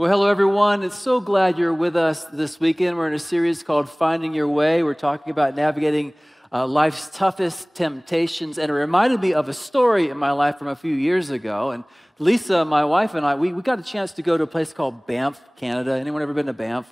Well, hello, everyone. It's so glad you're with us this weekend. We're in a series called Finding Your Way. We're talking about navigating uh, life's toughest temptations. And it reminded me of a story in my life from a few years ago. And Lisa, my wife, and I, we, we got a chance to go to a place called Banff, Canada. Anyone ever been to Banff?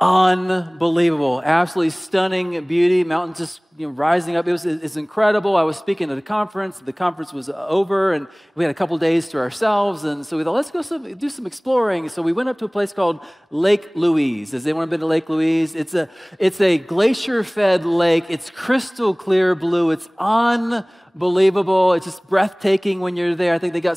unbelievable, absolutely stunning beauty, mountains just you know, rising up. It was it's incredible. I was speaking at a conference. The conference was over, and we had a couple days to ourselves. And so we thought, let's go some, do some exploring. So we went up to a place called Lake Louise. Has anyone been to Lake Louise? It's a it's a glacier-fed lake. It's crystal clear blue. It's unbelievable. It's just breathtaking when you're there. I think they got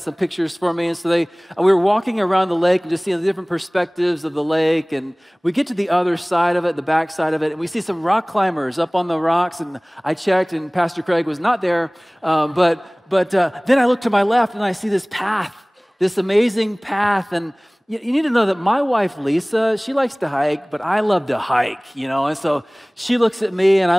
some pictures for me. And so they, we were walking around the lake and just seeing the different perspectives of the lake. And we get to the other side of it, the back side of it, and we see some rock climbers up on the rocks. And I checked, and Pastor Craig was not there. Um, but but uh, then I look to my left and I see this path, this amazing path. And you, need to know that my wife, Lisa, she likes to hike, but I love to hike, you know? And so she looks at me and I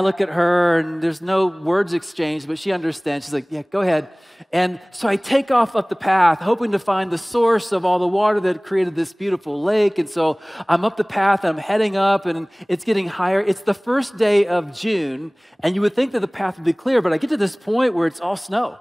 look at her and there's no words exchanged, but she understands. She's like, yeah, go ahead. And so I take off up the path, hoping to find the source of all the water that created this beautiful lake. And so I'm up the path, I'm heading up, and it's getting higher. It's the first day of June, and you would think that the path would be clear, but I get to this point where it's all snow.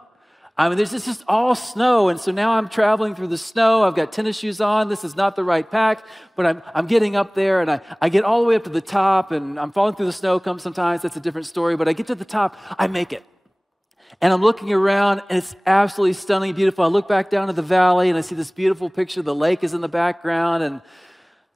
I mean, there's just all snow. And so now I'm traveling through the snow. I've got tennis shoes on. This is not the right pack, but I'm, I'm getting up there and I, I get all the way up to the top and I'm falling through the snow come sometimes. That's a different story. But I get to the top, I make it. And I'm looking around and it's absolutely stunning, beautiful. I look back down to the valley and I see this beautiful picture. The lake is in the background and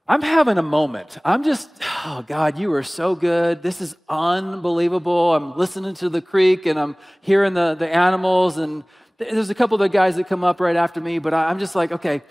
I'm having a moment. I'm just, oh God, you are so good. This is unbelievable. I'm listening to the creek and I'm hearing the, the animals. And there's a couple of the guys that come up right after me, but I'm just like, okay,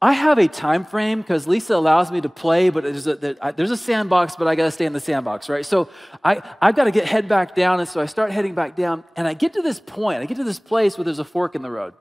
I have a time frame because Lisa allows me to play, but there's a, there's a sandbox, but I got to stay in the sandbox, right? So I, I've got to get head back down. And so I start heading back down. And I get to this point, I get to this place where there's a fork in the road.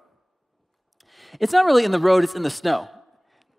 It's not really in the road, it's in the snow.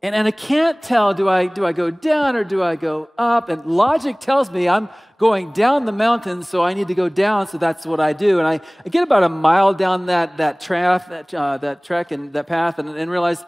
And, and I can't tell do I, do I go down or do I go up? And logic tells me I'm going down the mountain, so I need to go down, so that's what I do. And I, I get about a mile down that, that, track, that, uh, that trek and that path and, and realize,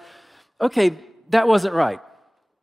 okay, that wasn't right.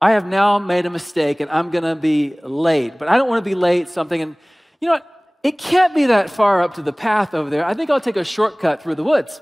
I have now made a mistake and I'm going to be late. But I don't want to be late, something. I'm you know what? It can't be that far up to the path over there. I think I'll take a shortcut through the woods.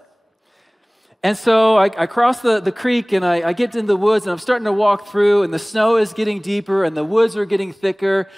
And so I, I cross the, the creek and I, I get in the woods and I'm starting to walk through, and the snow is getting deeper and the woods are getting thicker.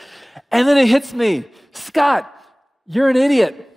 And then it hits me Scott, you're an idiot.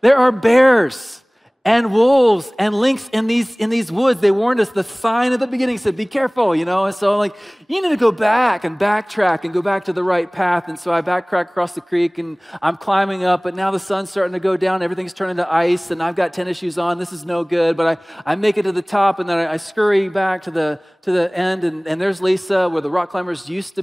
There are bears and wolves and lynx in these in these woods. They warned us the sign at the beginning said be careful you know? And so I'm like you need to go back and backtrack and go back to the right path. And so i backtrack across the creek and i'm climbing up but now the sun's starting to go down. Everything's turning to ice and i've got tennis shoes on. This is no good but i, I make it to the top and then I, I scurry back to the to the end. And, and there's lisa where the rock climbers used to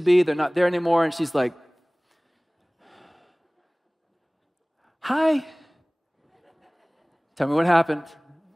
be. They're not there anymore. And she's like hi Tell me what happened.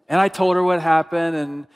And I told her what happened, and,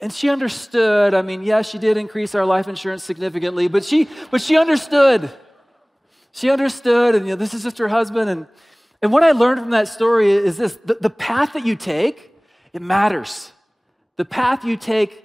and she understood. I mean, yes, she did increase our life insurance significantly, but she, but she understood. She understood, and you know, this is just her husband. And, and what I learned from that story is this the, the path that you take, it matters. The path you take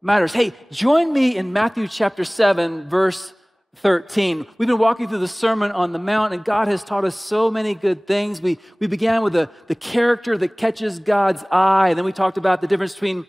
matters. Hey, join me in Matthew chapter 7, verse 13. We've been walking through the Sermon on the Mount, and God has taught us so many good things. We, we began with the, the character that catches God's eye, and then we talked about the difference between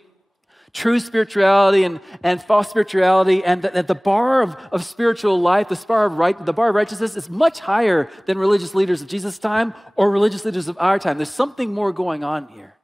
true spirituality and, and false spirituality, and that, the bar of, of spiritual life, the bar of, right, the bar of righteousness, is much higher than religious leaders of Jesus' time or religious leaders of our time. There's something more going on here.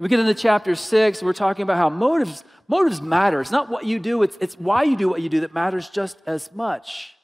We get into chapter six, we're talking about how motives, motives matter. It's not what you do, it's, it's why you do what you do that matters just as much.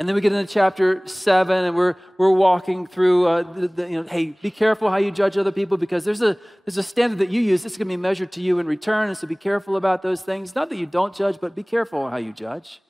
And then we get into chapter seven, and we're, we're walking through, uh, the, the, you know, hey, be careful how you judge other people because there's a, there's a standard that you use. It's going to be measured to you in return, and so be careful about those things. Not that you don't judge, but be careful how you judge.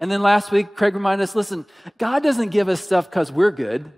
And then last week, Craig reminded us listen, God doesn't give us stuff because we're good,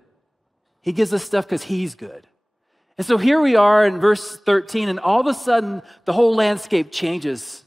He gives us stuff because He's good. And so here we are in verse 13, and all of a sudden, the whole landscape changes.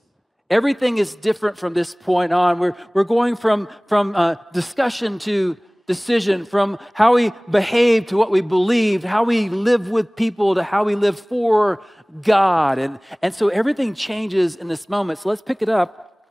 Everything is different from this point on. We're, we're going from, from uh, discussion to decision from how we behave to what we believe, how we live with people to how we live for God. And, and so everything changes in this moment. So let's pick it up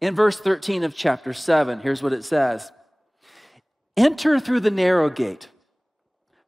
in verse 13 of chapter 7. Here's what it says Enter through the narrow gate,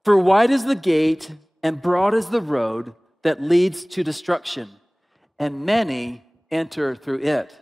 for wide is the gate and broad is the road that leads to destruction, and many enter through it.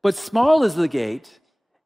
But small is the gate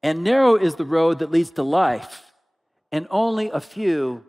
and narrow is the road that leads to life, and only a few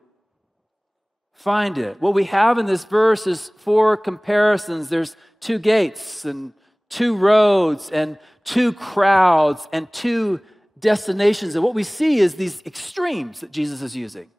find it. What we have in this verse is four comparisons. There's two gates and two roads and two crowds and two destinations. And what we see is these extremes that Jesus is using.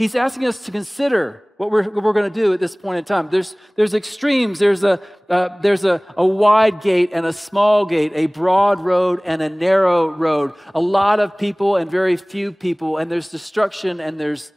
He's asking us to consider what we're, what we're going to do at this point in time. There's, there's extremes. There's, a, uh, there's a, a wide gate and a small gate, a broad road and a narrow road. A lot of people and very few people, and there's destruction and there's,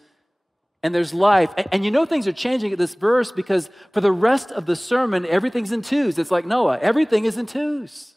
and there's life. And, and you know things are changing at this verse because for the rest of the sermon, everything's in twos. It's like Noah, everything is in twos.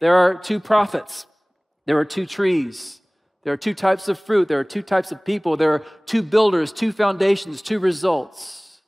There are two prophets, there are two trees. There are two types of fruit, there are two types of people, there are two builders, two foundations, two results.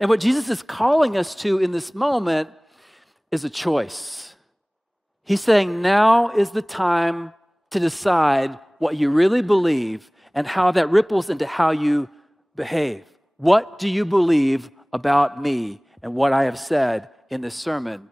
And what Jesus is calling us to in this moment is a choice. He's saying now is the time to decide what you really believe and how that ripples into how you behave. What do you believe about me and what I have said in this sermon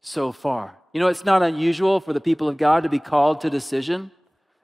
so far? You know, it's not unusual for the people of God to be called to decision.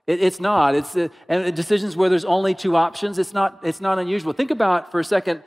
It, it's not. It's uh, and decisions where there's only two options. It's not. It's not unusual. Think about for a second.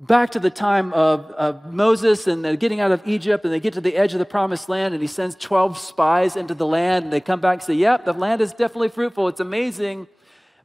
Back to the time of, of Moses and they're getting out of Egypt and they get to the edge of the promised land and he sends 12 spies into the land and they come back and say, Yep, the land is definitely fruitful. It's amazing.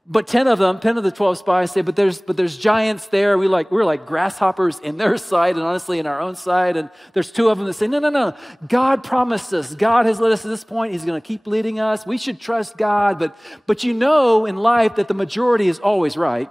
But 10 of them, 10 of the 12 spies say, but there's, but there's giants there. We like, we're like grasshoppers in their side and honestly in our own side. And there's two of them that say, no, no, no. God promised us. God has led us to this point. He's going to keep leading us. We should trust God. But, but you know in life that the majority is always right.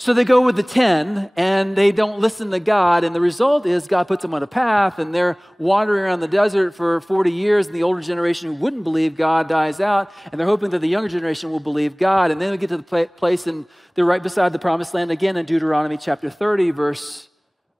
So they go with the 10 and they don't listen to God. And the result is God puts them on a path and they're wandering around the desert for 40 years. And the older generation who wouldn't believe God dies out. And they're hoping that the younger generation will believe God. And then we get to the place and they're right beside the promised land again in Deuteronomy chapter 30, verse,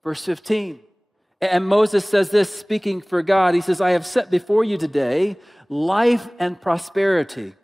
verse 15. And Moses says this, speaking for God. He says, I have set before you today life and prosperity,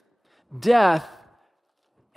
death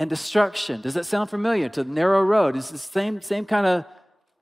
and destruction. Does that sound familiar? To the narrow road. It's the same, same kind of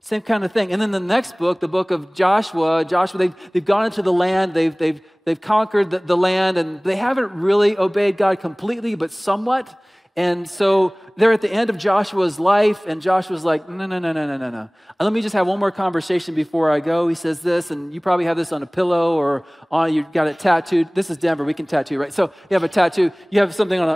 same kind of thing. And then the next book, the book of Joshua, Joshua, they've, they've gone into the land, they've, they've, they've conquered the, the land, and they haven't really obeyed God completely, but somewhat. And so they're at the end of Joshua's life, and Joshua's like, no, no, no, no, no, no, no. Let me just have one more conversation before I go. He says this, and you probably have this on a pillow or on, you've got it tattooed. This is Denver, we can tattoo, right? So you have a tattoo, you have something on a,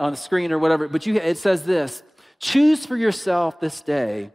on a screen or whatever, but you, it says this Choose for yourself this day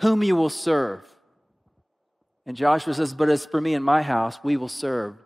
whom you will serve. And Joshua says, But as for me and my house, we will serve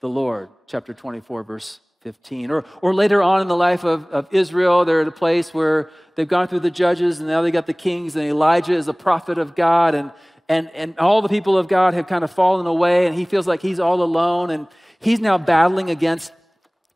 the Lord. Chapter 24, verse 15. Or, or later on in the life of, of Israel, they're at a place where they've gone through the judges and now they got the kings, and Elijah is a prophet of God, and, and, and all the people of God have kind of fallen away, and he feels like he's all alone, and he's now battling against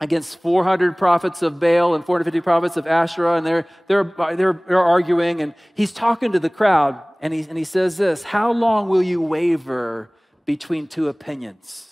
against 400 prophets of Baal and 450 prophets of Asherah, and they're, they're, they're, they're arguing, and he's talking to the crowd, and he, and he says this How long will you waver between two opinions?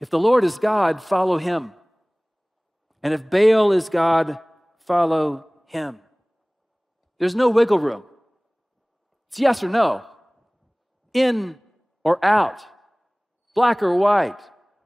If the Lord is God, follow him. And if Baal is God, follow him. There's no wiggle room. It's yes or no, in or out, black or white,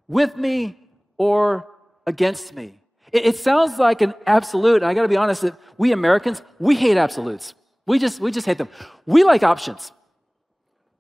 with me or against me. It, it sounds like an absolute, and I gotta be honest, that we Americans, we hate absolutes. We just, we just hate them. We like options.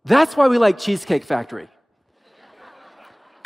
That's why we like Cheesecake Factory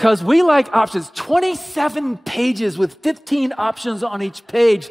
because we like options. 27 pages with 15 options on each page.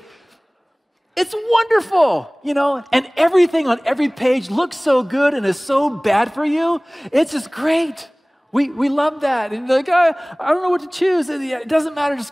It's wonderful, you know, and everything on every page looks so good and is so bad for you. It's just great. We, we love that. And like, I, I don't know what to choose. It doesn't matter. Just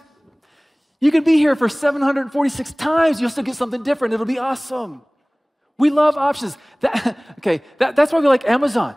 you can be here for 746 times. You'll still get something different. It'll be awesome. We love options. That, okay, that, that's why we like Amazon.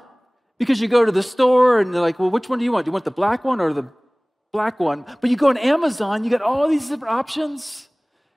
Because you go to the store and they're like, well, which one do you want? Do you want the black one or the black one. But you go on Amazon, you got all these different options.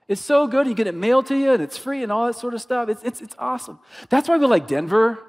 It's so good. You get it mailed to you and it's free and all that sort of stuff. It's, it's, it's awesome. That's why we like Denver,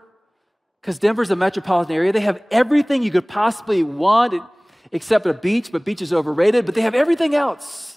because Denver's a metropolitan area. They have everything you could possibly want except a beach, but beach is overrated, but they have everything else.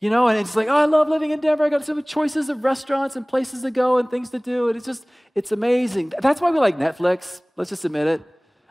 You know, and it's like, oh, I love living in Denver. I got so many choices of restaurants and places to go and things to do. And it's just, it's amazing. That's why we like Netflix. Let's just admit it.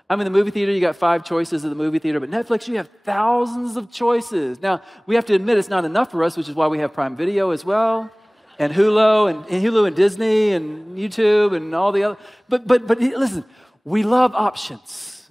I'm in the movie theater, you got five choices in the movie theater, but Netflix, you have thousands of choices. Now, we have to admit it's not enough for us, which is why we have Prime Video as well, and Hulu, and, and Hulu and Disney, and YouTube, and all the other. But, but, but listen, we love options.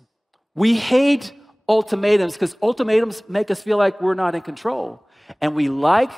We hate ultimatums because ultimatums make us feel like we're not in control. And we like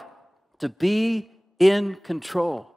to be in control.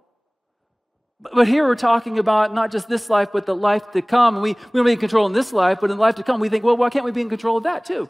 But here we're talking about not just this life, but the life to come. We, we don't be in control in this life, but in the life to come, we think, well, why can't we be in control of that too?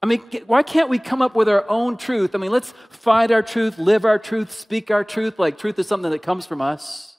I mean, why can't we come up with our own truth? I mean, let's find our truth, live our truth, speak our truth, like truth is something that comes from us.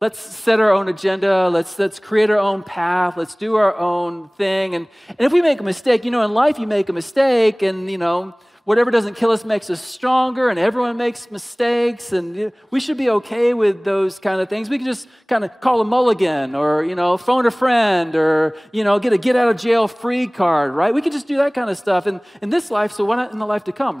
Let's set our own agenda. Let's, let's create our own path. Let's do our own thing. And, and if we make a mistake, you know, in life you make a mistake, and, you know, whatever doesn't kill us makes us stronger, and everyone makes mistakes, and we should be okay with those kind of things. We can just kind of call a mulligan, or you know, phone a friend, or you know, get a get out of jail free card, right? We can just do that kind of stuff in, in this life, so why not in the life to come,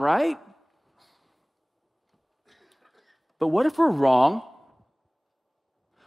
right? But what if we're wrong?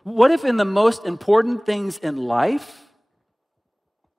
What if in the most important things in life,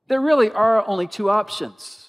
there really are only two options?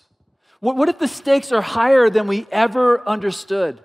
What, if the stakes are higher than we ever understood?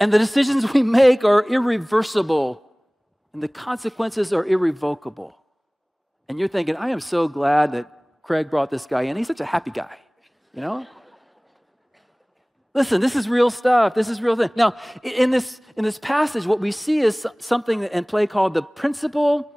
And the decisions we make are irreversible, and the consequences are irrevocable. And you're thinking, I am so glad that Craig brought this guy in. He's such a happy guy, you know? Listen, this is real stuff. This is real thing. Now, in this, in this passage, what we see is something in play called the principle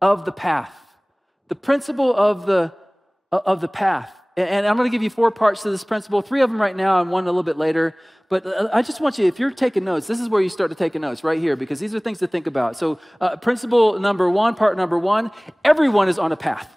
of the path. The principle of the, of the path. And I'm going to give you four parts to this principle, three of them right now and one a little bit later. But uh, I just want you, if you're taking notes, this is where you start to take notes right here because these are things to think about. So, uh, principle number one, part number one everyone is on a path.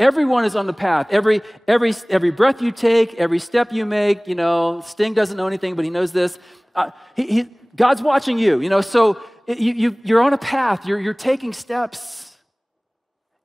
Everyone is on the path. Every, every, every breath you take, every step you make, you know, Sting doesn't know anything, but he knows this. Uh, he, he, God's watching you, you know, so you, you, you're on a path, you're, you're taking steps.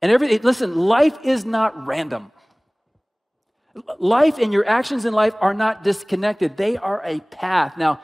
And every, listen, life is not random. Life and your actions in life are not disconnected, they are a path. Now,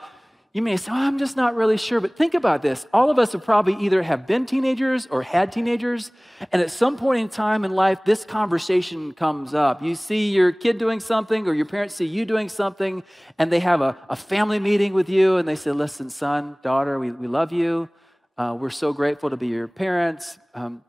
you may say, oh, I'm just not really sure, but think about this. All of us have probably either have been teenagers or had teenagers, and at some point in time in life, this conversation comes up. You see your kid doing something, or your parents see you doing something, and they have a, a family meeting with you, and they say, Listen, son, daughter, we, we love you. Uh, we're so grateful to be your parents. Um,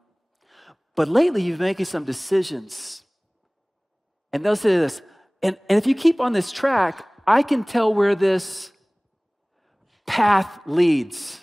but lately, you've been making some decisions and they'll say this, and, and if you keep on this track, I can tell where this path leads.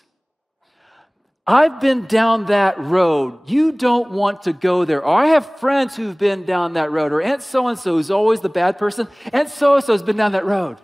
I've been down that road. You don't want to go there. Or I have friends who've been down that road. Or Aunt so and so, who's always the bad person, Aunt so and so has been down that road.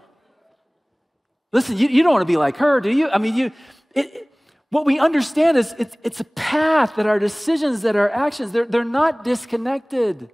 Listen, you, you don't want to be like her, do you? I mean, you. It, it, what we understand is it's, it's a path that our decisions, that our actions, they're, they're not disconnected.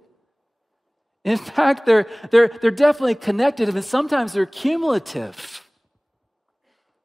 In fact, they're, they're, they're definitely connected, and sometimes they're cumulative.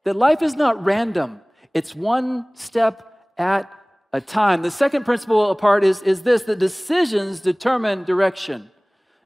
That life is not random, it's one step at a time. The second principle apart is, is this that decisions determine direction.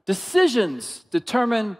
Decisions determine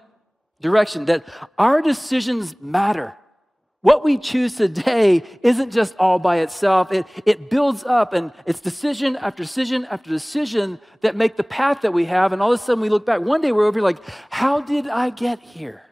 direction, that our decisions matter. What we choose today isn't just all by itself. It, it builds up, and it's decision after decision after decision that make the path that we have. And all of a sudden, we look back. One day, we're over here like, how did I get here?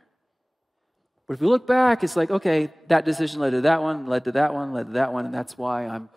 But if we look back, it's like, okay, that decision led to that one, led to that one, led to that one, and that's why I'm,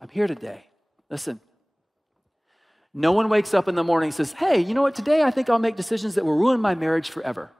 I'm here today. Listen, no one wakes up in the morning and says, hey, you know what, today I think I'll make decisions that will ruin my marriage forever.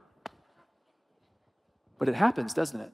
But it happens, doesn't it?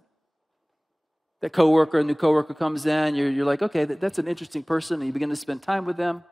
that coworker, a new coworker comes in, you're, you're like, okay, that, that's an interesting person, and you begin to spend time with them.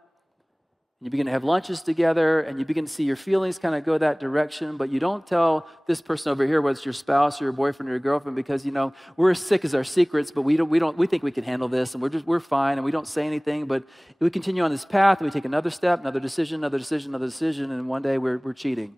You begin to have lunches together and you begin to see your feelings kind of go that direction, but you don't tell this person over here, whether it's your spouse or your boyfriend or your girlfriend, because you know, we're as sick as our secrets, but we don't we don't we think we can handle this and we're just we're fine and we don't say anything, but we continue on this path and we take another step, another decision, another decision, another decision, and one day we're we're cheating.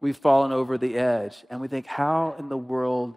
We've fallen over the edge and we think, how in the world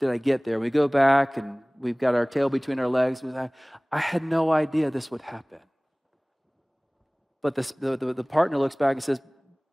did I get there? We go back and we've got our tail between our legs. I, I had no idea this would happen. But the, the, the partner looks back and says,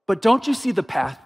But don't you see the path?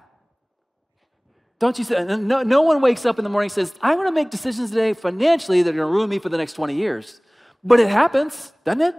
Don't you see? No, no one wakes up in the morning and says, I'm going to make decisions today financially that are going to ruin me for the next 20 years. But it happens, doesn't it?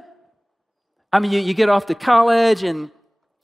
I mean, you, you get off to college and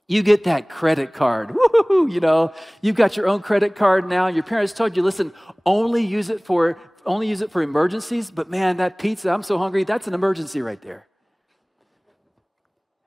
you get that credit card. You know, you've got your own credit card now. Your parents told you, listen, only use it for only use it for emergencies, but man, that pizza, I'm so hungry, that's an emergency right there.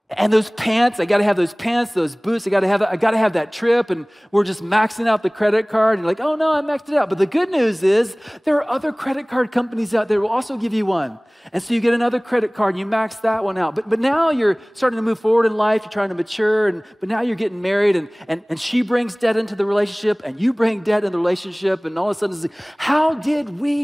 And those pants, I got to have those pants, those boots. I got to have, I got to have that trip. And we're just maxing out the credit card. And you're like, oh no, I maxed it out. But the good news is there are other credit card companies out there will also give you one. And so you get another credit card and you max that one out. But, but now you're starting to move forward in life. You're trying to mature. And, but now you're getting married and, and, and she brings debt into the relationship and you bring debt into the relationship. And all of a sudden, it's like, how did we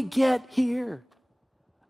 get here?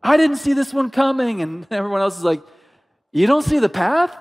I didn't see this one coming. And everyone else is like, you don't see the path?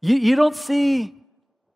You, you don't see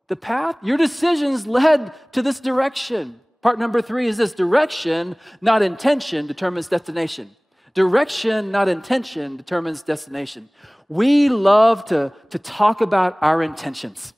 the path? Your decisions led to this direction. Part number three is this direction, not intention, determines destination. Direction, not intention, determines destination. We love to, to talk about our intentions.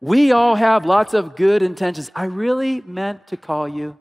We all have lots of good intentions. I really meant to call you.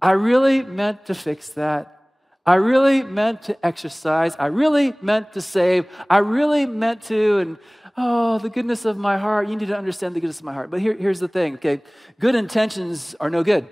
I really meant to fix that. I really meant to exercise. I really meant to save. I really meant to. And oh, the goodness of my heart. You need to understand the goodness of my heart. But here, here's the thing, okay? Good intentions are no good.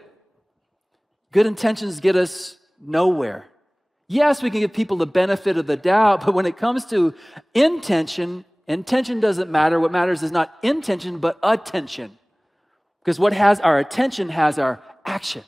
Good intentions get us nowhere. Yes, we can give people the benefit of the doubt, but when it comes to intention, intention doesn't matter. What matters is not intention, but attention. Because what has our attention has our action.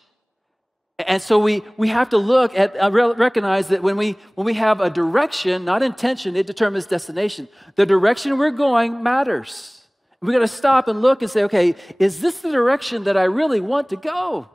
And so we, we have to look at, uh, recognize that when we, when we have a direction, not intention, it determines destination. The direction we're going matters. We got to stop and look and say, okay, is this the direction that I really want to go?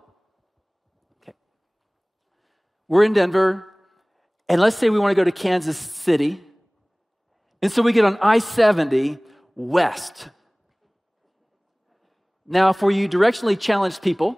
Okay. We're in Denver, and let's say we want to go to Kansas City. And so we get on I 70 west. Now, for you directionally challenged people,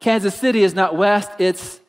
Kansas City is not west, it's,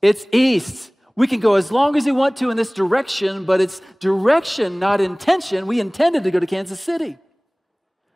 it's east. We can go as long as we want to in this direction, but it's direction, not intention. We intended to go to Kansas City.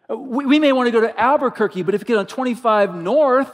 We, we may want to go to Albuquerque, but if we get on 25 north,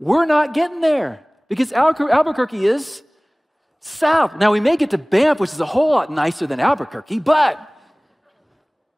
we're not getting there because Albuquerque is south. Now, we may get to Banff, which is a whole lot nicer than Albuquerque, but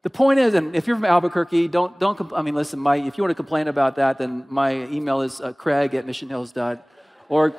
the point is, and if you're from Albuquerque, don't, don't, I mean, listen, my, if you want to complain about that, then my email is uh, craig at missionhills.org.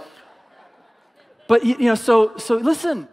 But, you know, so, so listen,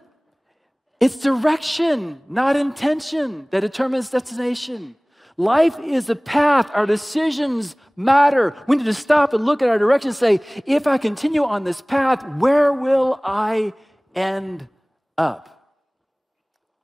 it's direction, not intention, that determines destination. Life is a path. Our decisions matter. We need to stop and look at our direction and say, if I continue on this path, where will I end up?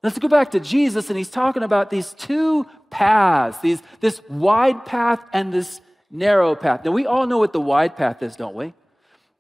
Let's go back to Jesus, and he's talking about these two paths, these, this wide path and this narrow path. Now, we all know what the wide path is, don't we?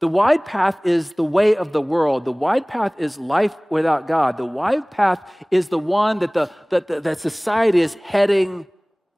The wide path is the way of the world. The wide path is life without God. The wide path is the one that, the, that, the, that society is heading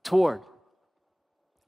toward.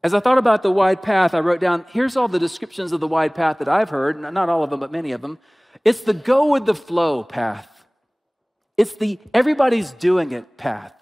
As I thought about the wide path, I wrote down here's all the descriptions of the wide path that I've heard, not all of them, but many of them. It's the go with the flow path. It's the everybody's doing it path.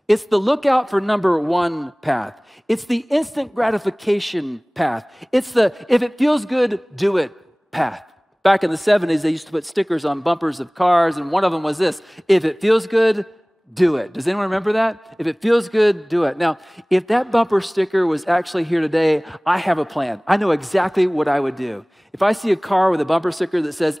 It's the lookout for number one path. It's the instant gratification path. It's the if it feels good, do it path. Back in the 70s, they used to put stickers on bumpers of cars, and one of them was this if it feels good, do it. Does anyone remember that? If it feels good, do it. Now, if that bumper sticker was actually here today, I have a plan. I know exactly what I would do. If I see a car with a bumper sticker that says,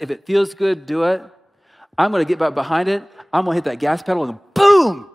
if it feels good, do it, I'm going to get back behind it. I'm going to hit that gas pedal and boom.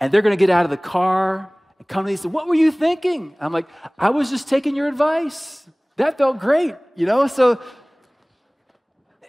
And they're going to get out of the car and come to me and say, What were you thinking? I'm like, I was just taking your advice. That felt great, you know? So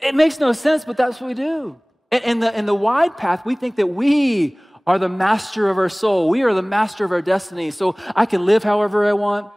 it makes no sense, but that's what we do. In the, in the wide path, we think that we are the master of our soul. We are the master of our destiny. So I can live however I want.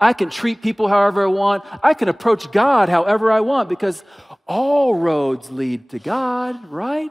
I can treat people however I want. I can approach God however I want because all roads lead to God, right?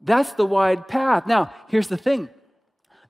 That's the wide path. Now, here's the thing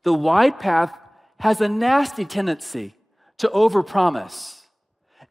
the wide path has a nasty tendency to overpromise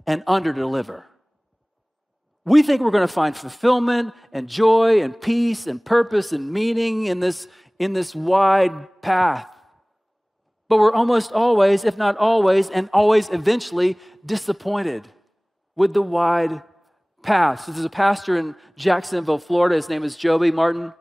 and underdeliver. We think we're going to find fulfillment and joy and peace and purpose and meaning in this, in this wide path. But we're almost always, if not always, and always eventually disappointed with the wide path. So there's a pastor in Jacksonville, Florida. His name is Joby Martin.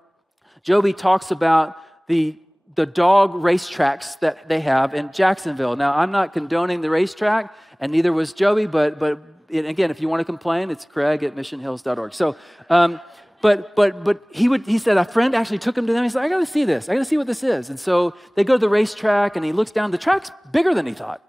Joby talks about the, the dog racetracks that they have in Jacksonville. Now, I'm not condoning the racetrack, and neither was Joby, but, but again, if you want to complain, it's craig at missionhills.org. So, um, but but but he would he said a friend actually took him to them. He said, I gotta see this. I gotta see what this is. And so they go to the racetrack and he looks down. The track's bigger than he thought.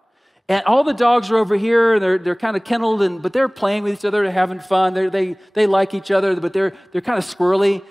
And all the dogs are over here, and they're, they're kind of kenneled, and, but they're playing with each other, they're having fun, they're, they, they like each other, but they're, they're kind of squirrely.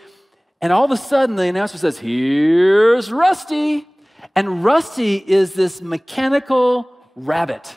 And all of a sudden, the announcer says, Here's Rusty. And Rusty is this mechanical rabbit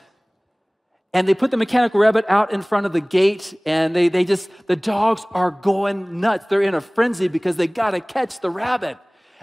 and they put the mechanical rabbit out in front of the gate and they, they just the dogs are going nuts they're in a frenzy because they got to catch the rabbit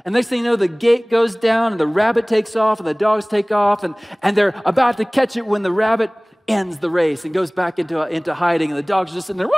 and next thing you know the gate goes down and the rabbit takes off and the dogs take off and, and they're about to catch it when the rabbit ends the race and goes back into, into hiding. And the dogs are just sitting there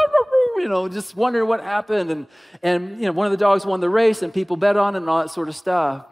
you know just wondering what happened. And, and you know one of the dogs won the race and people bet on it and all that sort of stuff.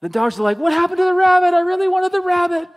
The dogs are like what happened to the rabbit? I really wanted the rabbit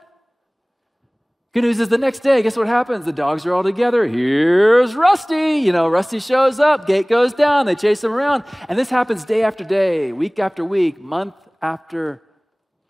Good news is the next day, guess what happens? The dogs are all together. Here's Rusty. You know, Rusty shows up, gate goes down, they chase him around. And this happens day after day, week after week, month after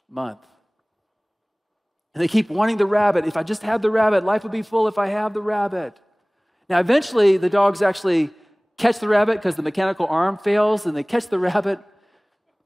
month. And they keep wanting the rabbit. If I just had the rabbit, life would be full if I have the rabbit. Now, eventually, the dogs actually catch the rabbit because the mechanical arm fails and they catch the rabbit.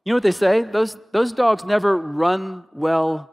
You know what they say? Those, those dogs never run well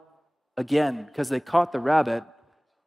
again because they caught the rabbit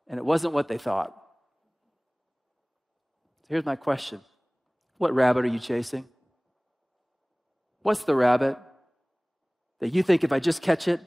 and it wasn't what they thought. Here's my question What rabbit are you chasing? What's the rabbit that you think if I just catch it,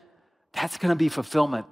that's going to be fulfillment?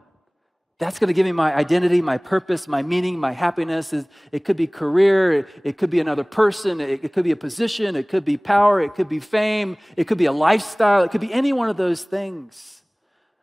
That's going to give me my identity, my purpose, my meaning, my happiness. It could be career, it could be another person, it could be a position, it could be power, it could be fame, it could be a lifestyle, it could be any one of those things.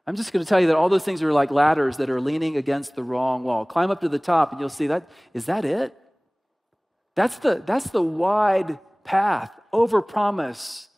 I'm just going to tell you that all those things are like ladders that are leaning against the wrong wall. Climb up to the top and you'll see that is that it? That's the that's the wide path. over promise,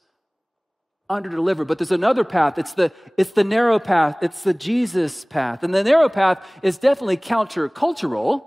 under deliver. But there's another path. It's the it's the narrow path. It's the Jesus path. And the narrow path is definitely countercultural.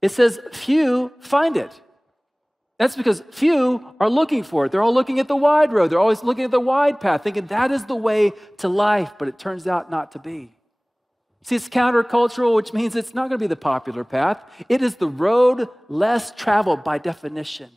It says few find it. That's because few are looking for it. They're all looking at the wide road. They're always looking at the wide path, thinking that is the way to life, but it turns out not to be. See, it's countercultural, which means it's not going to be the popular path. It is the road less traveled by definition.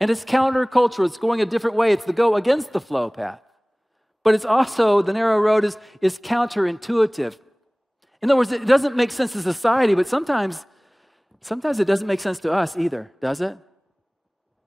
And it's countercultural, it's going a different way. It's the go against the flow path. But it's also, the narrow road is, is counterintuitive. In other words, it doesn't make sense to society, but sometimes, sometimes it doesn't make sense to us either, does it?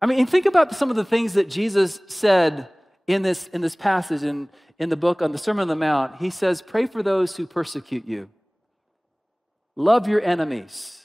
I mean, think about some of the things that Jesus said in this, in this passage in, in the book on the Sermon on the Mount. He says, Pray for those who persecute you, love your enemies.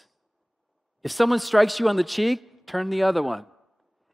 If someone strikes you on the cheek, turn the other one.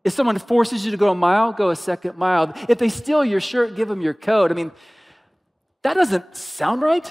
If someone forces you to go a mile, go a second mile. If they steal your shirt, give them your coat. I mean, that doesn't sound right.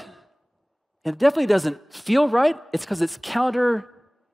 And it definitely doesn't feel right. It's because it's counter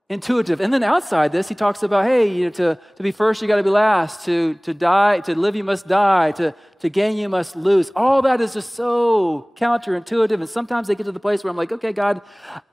intuitive. And then outside this, he talks about, hey, you know, to, to be first, you got to be last. To, to die, to live, you must die. To, to gain, you must lose. All that is just so counterintuitive. And sometimes they get to the place where I'm like, okay, God,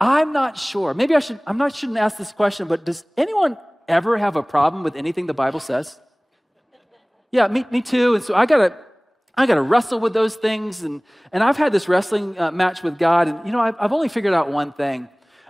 I'm not sure. Maybe I should, I'm not, shouldn't ask this question, but does anyone ever have a problem with anything the Bible says? Yeah, me, me too. And so I got to, I got to wrestle with those things. And, and I've had this wrestling uh, match with God. And, you know, I've, I've only figured out one thing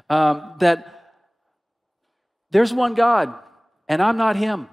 um, that there's one God, and I'm not Him.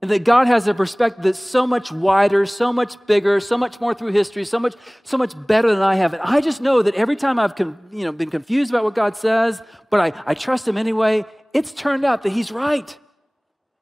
And that God has a perspective that's so much wider, so much bigger, so much more through history, so much, so much better than I have. And I just know that every time I've you know, been confused about what God says, but I, I trust Him anyway, it's turned out that He's right.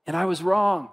And I was wrong.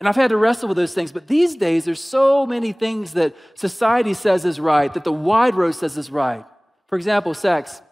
And I've had to wrestle with those things. But these days, there's so many things that society says is right, that the wide road says is right. For example, sex.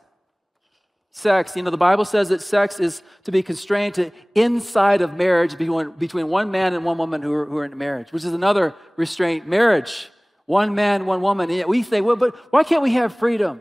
Sex, you know, the Bible says that sex is to be constrained to inside of marriage between, one man and one woman who are, who are in marriage, which is another restraint. Marriage, one man, one woman. And we say, well, but why can't we have freedom?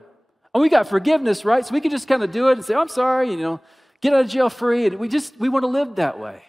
And we got forgiveness, right? So we can just kind of do it and say, I'm sorry, you know, get out of jail free. And we just, we want to live that way.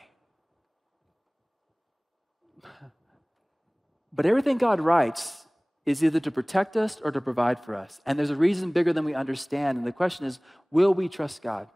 But everything God writes is either to protect us or to provide for us. And there's a reason bigger than we understand. And the question is will we trust God?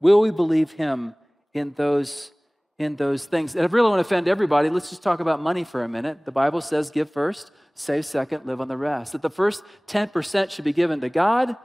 Will we believe Him in those, in those things? And if I really want to offend everybody, let's just talk about money for a minute. The Bible says give first, save second, live on the rest. That the first 10% should be given to God.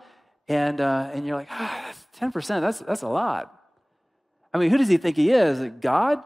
And, uh, and you're like, ah, 10%, that's, that's a lot. I mean, who does he think he is? God?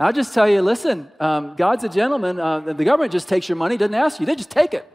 I'll just tell you listen, um, God's a gentleman. Uh, the government just takes your money, doesn't ask you, they just take it.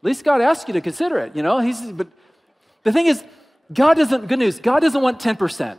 At least God asks you to consider it, you know? He's, but the thing is, God doesn't, good news, God doesn't want 10%.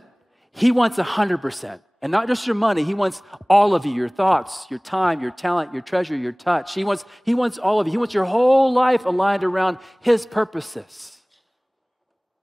He wants 100%. And not just your money, He wants all of you your thoughts, your time, your talent, your treasure, your touch. He wants, he wants all of you. He wants your whole life aligned around His purposes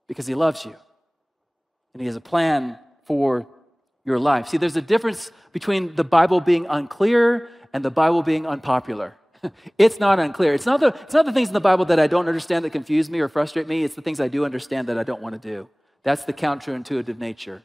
because He loves you. And He has a plan for your life. See, there's a difference between the Bible being unclear and the Bible being unpopular. it's not unclear. It's not, the, it's not the things in the Bible that I don't understand that confuse me or frustrate me. It's the things I do understand that I don't want to do. That's the counterintuitive nature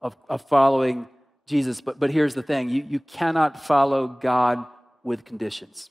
of, of following Jesus. But, but here's the thing you, you cannot follow God with conditions.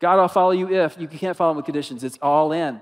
God, I'll follow you if. You can't follow him with conditions. It's all in.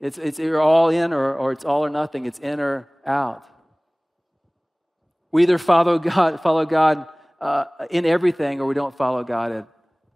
It's, it's either all in or, or it's all or nothing. It's in or out. We either follow God, follow God uh, in everything or we don't follow God at,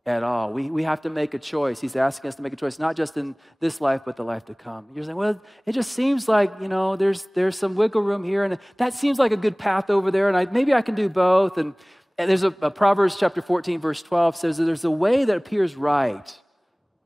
at all. We, we have to make a choice. He's asking us to make a choice, not just in this life, but the life to come. You're saying, well, it just seems like, you know, there's, there's some wiggle room here, and that seems like a good path over there, and I, maybe I can do both. And, and there's a, a Proverbs chapter 14, verse 12 says that there's a way that appears right,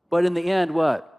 but in the end, what?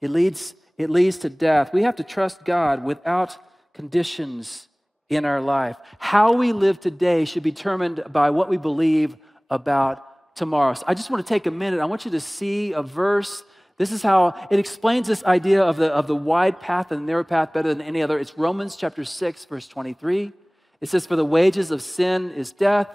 It leads, it leads to death. We have to trust God without conditions in our life. How we live today should be determined by what we believe about tomorrow. So I just want to take a minute. I want you to see a verse. This is how it explains this idea of the, of the wide path and the narrow path better than any other. It's Romans chapter 6, verse 23. It says, For the wages of sin is death,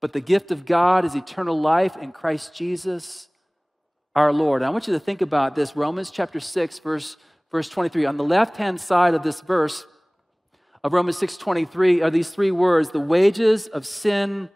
but the gift of God is eternal life in Christ Jesus our Lord. I want you to think about this Romans chapter 6, verse, verse 23. On the left hand side of this verse, of Romans 6:23 are these three words, the wages of sin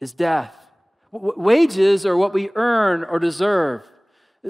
is death. W- wages are what we earn or deserve.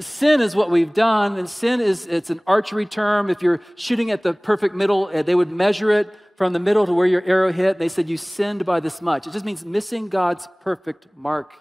Sin is what we've done, and sin is it's an archery term. If you're shooting at the perfect middle, eh, they would measure it from the middle to where your arrow hit. They said you sinned by this much. It just means missing God's perfect mark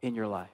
in your life.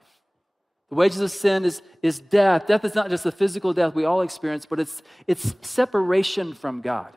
The wages of sin is, is death. Death is not just the physical death we all experience, but it's, it's separation from God.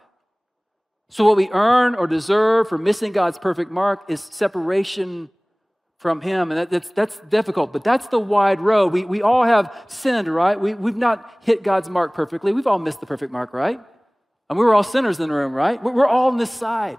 So, what we earn or deserve for missing God's perfect mark is separation from Him. And that, that's, that's difficult, but that's the wide road. We, we all have sinned, right? We, we've not hit God's mark perfectly. We've all missed the perfect mark, right? And we were all sinners in the room, right? We're all on this side.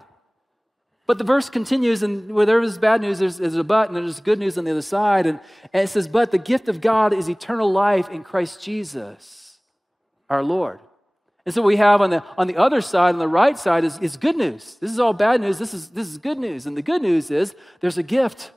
But the verse continues, and where there is bad news, there's, there's a but, and there's good news on the other side. And, and it says, But the gift of God is eternal life in Christ Jesus, our Lord. And so we have on the, on the other side, on the right side, is, is good news. This is all bad news. This is, this is good news. And the good news is there's a gift.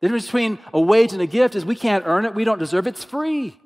The difference between a wage and a gift is we can't earn it, we don't deserve it, it's free.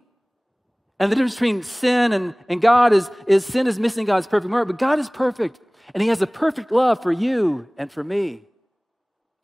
And the difference between sin and, and God is, is sin is missing God's perfect mark, but God is perfect. And He has a perfect love for you and for me.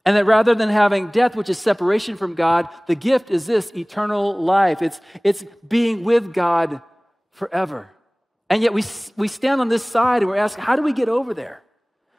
And that rather than having death, which is separation from God, the gift is this eternal life. It's, it's being with God forever. And yet we, we stand on this side and we're asking, how do we get over there?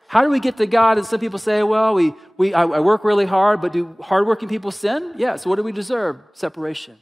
How do we get to God? And some people say, well, we, we, I, I work really hard, but do hardworking people sin? Yeah, so what do we deserve? Separation.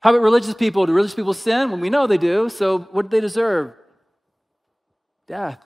How about religious people? Do religious people sin? When we know they do, so what do they deserve? Death.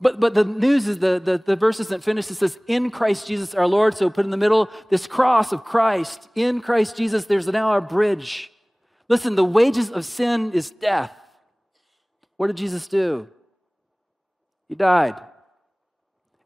But, but the news is the, the, the verse isn't finished. It says, in Christ Jesus our Lord. So put in the middle this cross of Christ. In Christ Jesus, there's now a bridge Listen, the wages of sin is death. What did Jesus do? He died.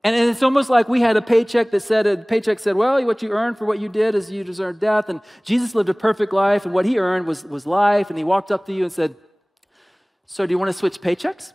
And it's almost like we had a paycheck that said, a paycheck said, well, what you earned for what you did is you deserve death. And Jesus lived a perfect life, and what he earned was, was life. And he walked up to you and said, So do you want to switch paychecks?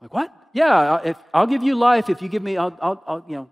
Like, what? Yeah, if, I'll give you life if you give me, I'll, I'll, I'll you know,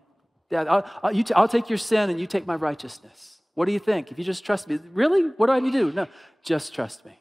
I'll, I'll, you t- I'll take your sin and you take my righteousness. What do you think? If you just trust me, really? What do I need to do? No, just trust me.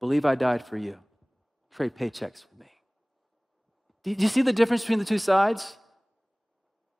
Believe I died for you. Trade paychecks with me. Do you see the difference between the two sides?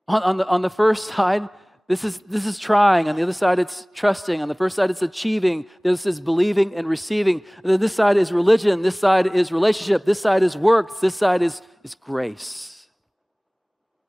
On, on, the, on the first side, this is, this is trying. On the other side, it's trusting. On the first side, it's achieving. This is believing and receiving. This side is religion. This side is relationship. This side is works. This side is, is grace.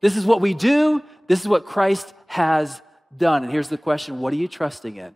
This is what we do. This is what Christ has done. And here's the question what are you trusting in?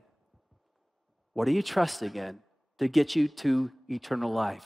What are you trusting in to get you to eternal life?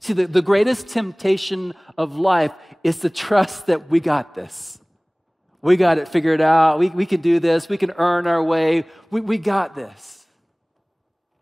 See, the, the greatest temptation of life is to trust that we got this. We got it figured out. We, we can do this. We can earn our way. We, we got this.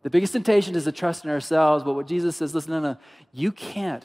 The biggest temptation is to trust in ourselves. But what Jesus says, listen, no, no, you can't,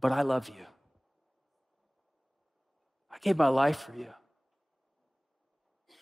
but I love you. I gave my life for you.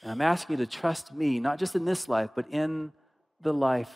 And I'm asking you to trust me, not just in this life, but in the life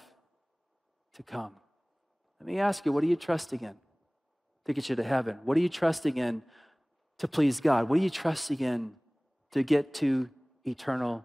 to come. Let me ask you, what are you trusting in? to get you to heaven? What are you trusting in to please God? What are you trusting in to get to eternal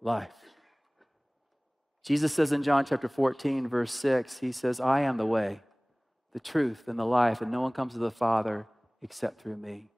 life? Jesus says in John chapter 14, verse 6, He says, I am the way, the truth, and the life, and no one comes to the Father except through me.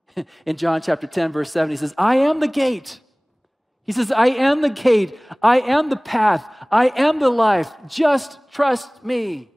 in John chapter 10, verse 7, He says, I am the gate. He says, I am the gate. I am the path. I am the life. Just trust me.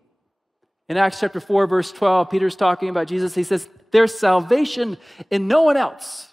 In Acts chapter 4, verse 12, Peter's talking about Jesus. He says, There's salvation in no one else.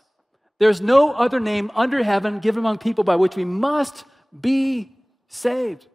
There's no other name under heaven given among people by which we must be saved.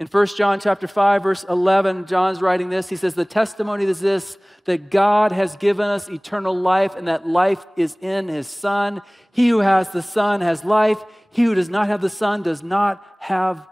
In 1 John chapter 5 verse 11 John's writing this he says the testimony is this that God has given us eternal life and that life is in his son he who has the son has life he who does not have the son does not have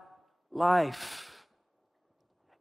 life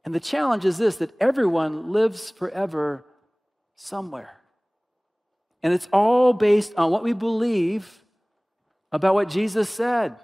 and the challenge is this that everyone lives forever somewhere. And it's all based on what we believe about what Jesus said.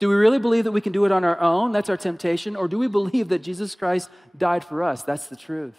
Do we really believe that we can do it on our own? That's our temptation. Or do we believe that Jesus Christ died for us? That's the truth.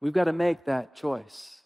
We've got to make that choice.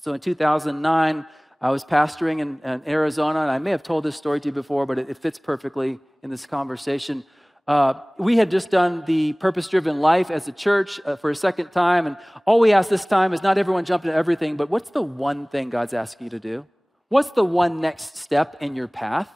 So in 2009, I was pastoring in, in Arizona, and I may have told this story to you before, but it, it fits perfectly in this conversation. Uh, we had just done the purpose driven life as a church uh, for a second time. And all we asked this time is not everyone jump into everything, but what's the one thing God's asking you to do? What's the one next step in your path?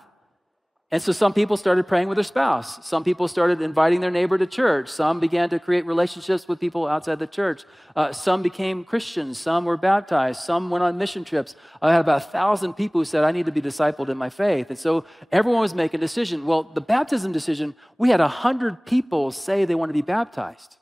And so some people started praying with their spouse. Some people started inviting their neighbor to church. Some began to create relationships with people outside the church. Uh, some became Christians. Some were baptized. Some went on mission trips. I had about a thousand people who said, I need to be discipled in my faith. And so everyone was making a decision. Well, the baptism decision, we had a hundred people say they want to be baptized.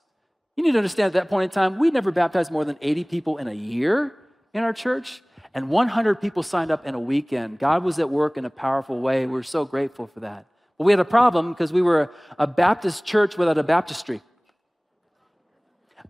You need to understand at that point in time, we never baptized more than 80 people in a year in our church and 100 people signed up in a weekend. God was at work in a powerful way. We're so grateful for that. But we had a problem because we were a Baptist church without a baptistry.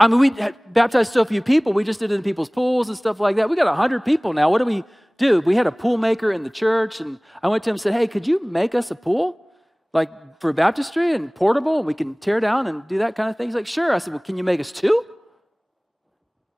I mean, we baptized so few people, we just did it in people's pools and stuff like that. We got 100 people now. What do we do? We had a pool maker in the church, and I went to him and said, Hey, could you make us a pool? Like for baptistry and portable, and we can tear down and do that kind of thing. He's like, Sure. I said, Well, can you make us two?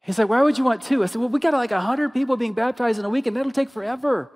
He's like, why would you want two? I said, well, we got like 100 people being baptized in a week, and that'll take forever.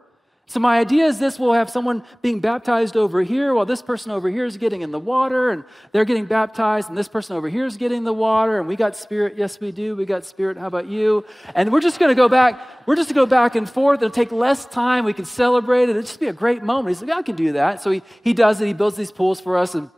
So my idea is this we'll have someone being baptized over here while this person over here is getting in the water and they're getting baptized and this person over here is getting the water and we got spirit. Yes we do. We got spirit. How about you? And we're just going to go back we're just going to go back and forth. It'll take less time. We can celebrate it. It'll just be a great moment. He's like i can do that. So he, he does it. He builds these pools for us and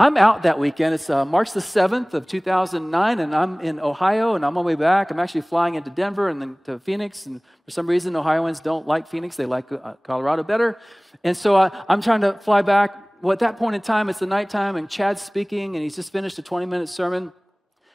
I'm out that weekend. It's uh, March the 7th of 2009, and I'm in Ohio, and I'm on my way back. I'm actually flying into Denver and then to Phoenix, and for some reason, Ohioans don't like Phoenix. They like uh, Colorado better. And so uh, I'm trying to fly back. Well, at that point in time, it's the nighttime, and Chad's speaking, and he's just finished a 20-minute sermon.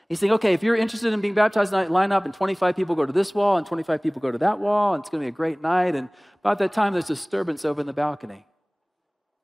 He's saying, okay, if you're interested in being baptized tonight, line up, and 25 people go to this wall, and 25 people go to that wall, and it's going to be a great night. And about that time, there's disturbance over in the balcony.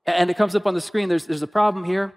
And it comes up on the screen, there's, there's a problem here.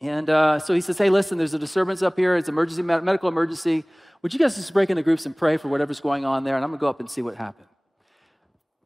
And uh, so he says, Hey, listen, there's a disturbance up here. It's emergency, medical emergency. Would you guys just break into groups and pray for whatever's going on there? And I'm going to go up and see what happened.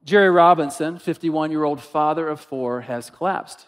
Jerry Robinson, 51 year old father of four, has collapsed.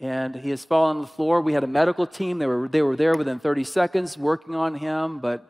And he has fallen on the floor. We had a medical team. They were, they were there within 30 seconds working on him, but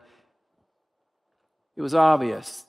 it was obvious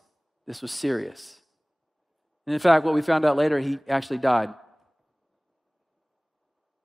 this was serious. And in fact, what we found out later, he actually died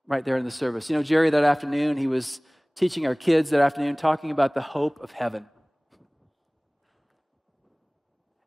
right there in the service. You know, Jerry, that afternoon, he was teaching our kids that afternoon, talking about the hope of heaven.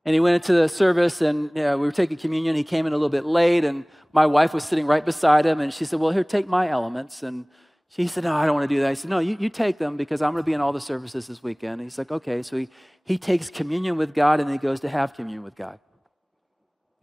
And he went into the service and you know, we were taking communion. He came in a little bit late, and my wife was sitting right beside him. And she said, Well, here, take my elements. And she said, No, I don't want to do that. He said, No, you, you take them because I'm going to be in all the services this weekend. And he's like, Okay. So he, he takes communion with God and he goes to have communion with God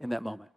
in that moment.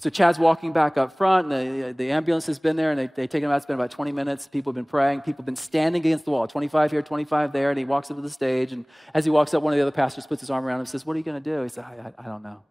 So Chad's walking back up front, and the, the ambulance has been there, and they, they take him out. It's been about 20 minutes. People have been praying. People have been standing against the wall, 25 here, 25 there, and he walks up to the stage. And as he walks up, one of the other pastors puts his arm around him and says, What are you going to do? He said, I, I, I, don't know.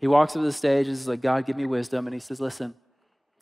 He walks up to the stage and says, like, God, give me wisdom. And he says, Listen,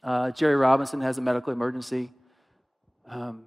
uh, Jerry Robinson has a medical emergency. Um,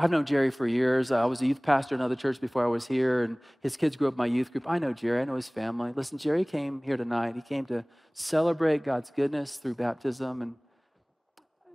I've known Jerry for years. I was a youth pastor in another church before I was here, and his kids grew up in my youth group. I know Jerry, I know his family. Listen, Jerry came here tonight. He came to celebrate God's goodness through baptism, and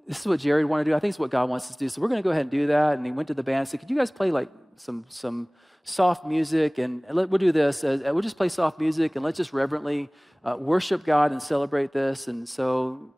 this is what Jerry wanted to do. I think it's what God wants us to do. So we're going to go ahead and do that. And he went to the band and said, Could you guys play like some, some soft music? And let, we'll do this. Uh, we'll just play soft music and let's just reverently uh, worship God and celebrate this. And so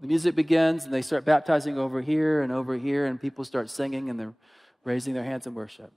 the music begins and they start baptizing over here and over here, and people start singing and they're raising their hands in worship.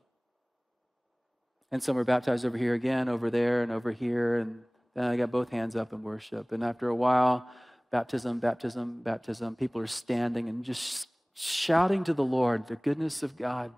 And some are baptized over here again, over there, and over here, and then I got both hands up in worship. And after a while, baptism, baptism, baptism, people are standing and just shouting to the Lord the goodness of God.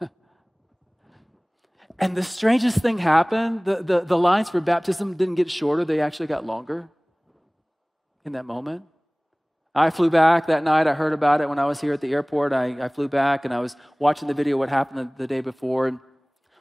and the strangest thing happened the, the, the lines for baptism didn't get shorter, they actually got longer in that moment. I flew back that night. I heard about it when I was here at the airport. I, I flew back and I was watching the video, what happened the, the day before. And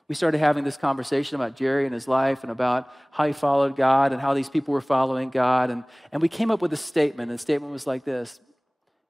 we started having this conversation about Jerry and his life and about how he followed God and how these people were following God. And, and we came up with a statement. And the statement was like this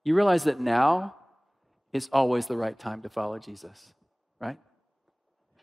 You realize that now is always the right time to follow Jesus, right?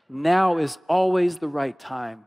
Now is always the right time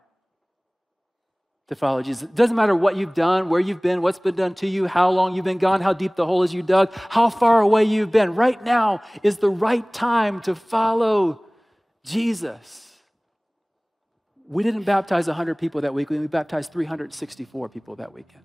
to follow Jesus. It doesn't matter what you've done, where you've been, what's been done to you, how long you've been gone, how deep the hole is you dug, how far away you've been. Right now is the right time to follow Jesus. We didn't baptize 100 people that week, we baptized 364 people that weekend.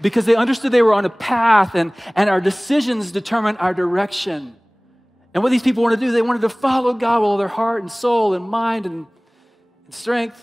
Because they understood they were on a path, and, and our decisions determine our direction. And what these people wanted to do, they wanted to follow God with all their heart and soul and mind and, and strength.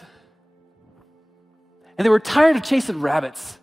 And they were tired of chasing rabbits.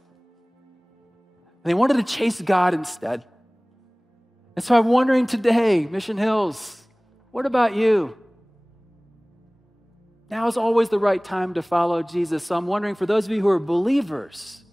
And they wanted to chase God instead. And so I'm wondering today, Mission Hills, what about you? Now is always the right time to follow Jesus. So I'm wondering for those of you who are believers,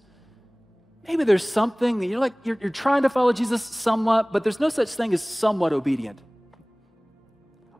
maybe there's something that you're like, you're, you're trying to follow Jesus somewhat, but there's no such thing as somewhat obedient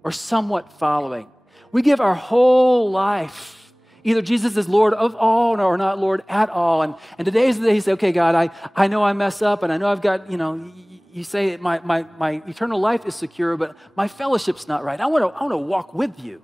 or somewhat following. We give our whole life. Either Jesus is Lord of all or not Lord at all. And, and today is the day you say, okay, God, I, I know I mess up and I know I've got, you know, you say my, my, my eternal life is secure, but my fellowship's not right. I want to I want to walk with you.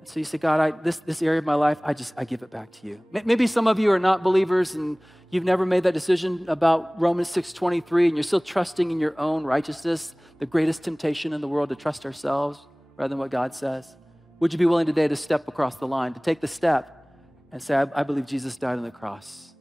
And so you say, God, I, this, this area of my life, I just, I give it back to you. Maybe some of you are not believers and you've never made that decision about Romans 6.23 and you're still trusting in your own righteousness the greatest temptation in the world to trust ourselves rather than what God says? Would you be willing today to step across the line, to take the step and say, I, I believe Jesus died on the cross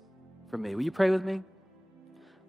for me? Will you pray with me?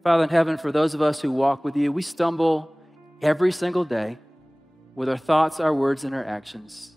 Father in heaven, for those of us who walk with you, we stumble every single day with our thoughts, our words, and our actions.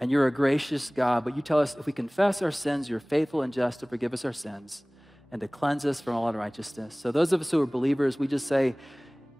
And you're a gracious God, but you tell us if we confess our sins, you're faithful and just to forgive us our sins and to cleanse us from all unrighteousness. So, those of us who are believers, we just say,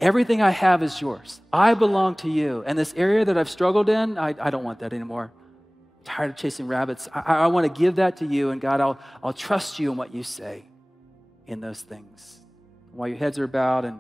Everything I have is yours. I belong to you. And this area that I've struggled in, I, I don't want that anymore. I'm tired of chasing rabbits. I, I want to give that to you. And God, I'll, I'll trust you in what you say in those things. While your heads are bowed, and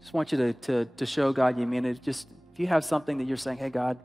just want you to, to, to show God you mean it. Just if you have something that you're saying, hey, God,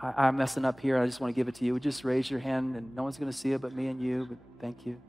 I, am messing up here. I just want to give it to you. Just raise your hand, and no one's going to see it but me and you. But thank you.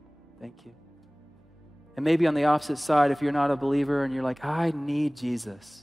Thank you. And maybe on the opposite side, if you're not a believer and you're like, I need Jesus.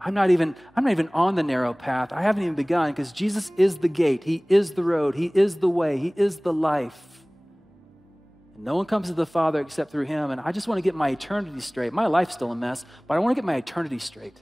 I'm not even, I'm not even on the narrow path. I haven't even begun because Jesus is the gate. He is the road. He is the way. He is the life. And no one comes to the Father except through him. And I just want to get my eternity straight. My life's still a mess, but I want to get my eternity straight.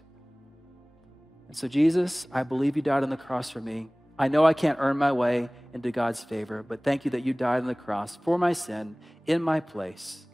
And so, Jesus, I believe you died on the cross for me. I know I can't earn my way into God's favor, but thank you that you died on the cross for my sin in my place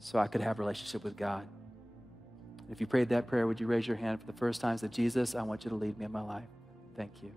so I could have a relationship with God. If you prayed that prayer, would you raise your hand for the first time? Say, Jesus, I want you to lead me in my life. Thank you.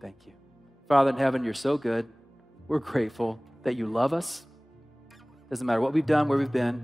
Thank you. Father in heaven, you're so good. We're grateful that you love us. Doesn't matter what we've done, where we've been,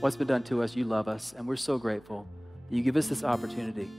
what's been done to us, you love us. And we're so grateful that you give us this opportunity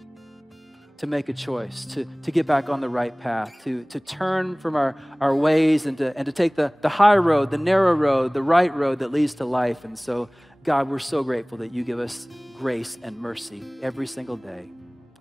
to make a choice, to, to get back on the right path, to, to turn from our, our ways and to, and to take the, the high road, the narrow road, the right road that leads to life. And so, God, we're so grateful that you give us grace and mercy every single day.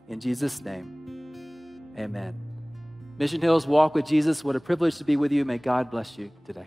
In Jesus' name, amen. Mission Hills, walk with Jesus. What a privilege to be with you. May God bless you today.